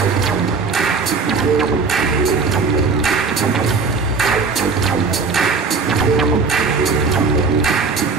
Thank you.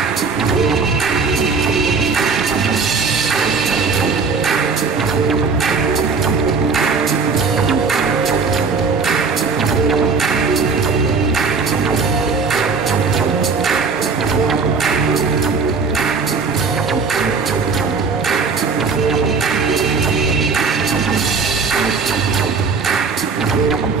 Let's go!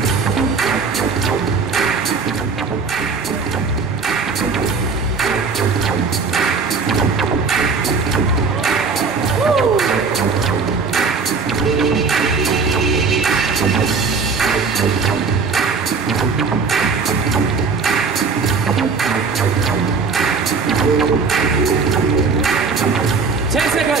Ten seconds.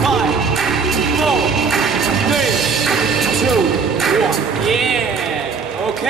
Five, four, three, two, one. Yeah. OK。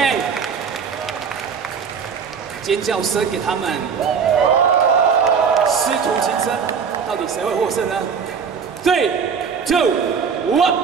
尖叫声给他们。师徒情深，到底谁会获胜呢？Three, two, one.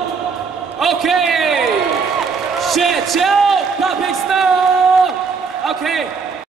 OK。雪球 Popping Snow。Okay.